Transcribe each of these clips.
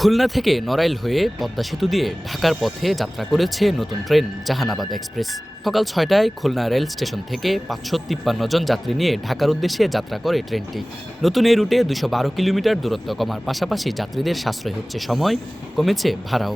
খুলনা থেকে নড়াইল হয়ে পদ্মা সেতু দিয়ে ঢাকার পথে যাত্রা করেছে নতুন ট্রেন জাহানাবাদ এক্সপ্রেস। সকাল ছয়টায় খুলনা রেল স্টেশন থেকে পাঁচশো তিপ্পান্ন জন যাত্রী নিয়ে ঢাকার উদ্দেশ্যে যাত্রা করে ট্রেনটি। নতুন এই রুটে দুশো বারো কিলোমিটার দূরত্ব কমার পাশাপাশি যাত্রীদের সাশ্রয় হচ্ছে সময়, কমেছে ভাড়াও।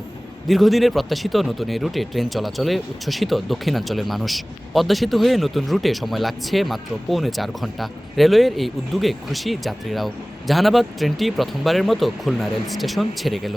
দীর্ঘদিনের প্রত্যাশিত নতুন এই রুটে ট্রেন চলাচলে উচ্ছ্বসিত দক্ষিণাঞ্চলের মানুষ। পদ্মা হয়ে নতুন রুটে সময় লাগছে মাত্র পৌনে চার ঘণ্টা। রেলওয়ের এই উদ্যোগে খুশি যাত্রীরাও। জাহানাবাদ ট্রেনটি প্রথমবারের মতো খুলনা রেল স্টেশন ছেড়ে গেল।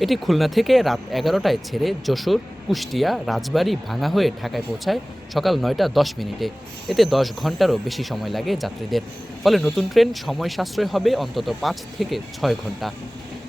এটি খুলনা থেকে রাত এগারোটায় ছেড়ে যশোর, কুষ্টিয়া, রাজবাড়ী ভাঙা হয়ে ঢাকায় পৌঁছায় সকাল নয়টা দশ মিনিটে। এতে দশ ঘন্টারও বেশি সময় লাগে যাত্রীদের। ফলে নতুন ট্রেন সময় সাশ্রয় হবে অন্তত পাঁচ থেকে ছয় ঘণ্টা।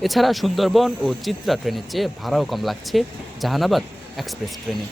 এছাড়া সুন্দরবন ও চিত্রা ট্রেনের চেয়ে ভাড়াও কম লাগছে জাহানাবাদ এক্সপ্রেস ট্রেনে।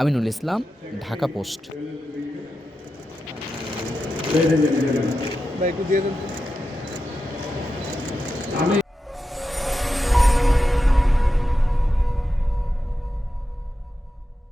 আমিনুল ইসলাম, ঢাকা পোস্ট।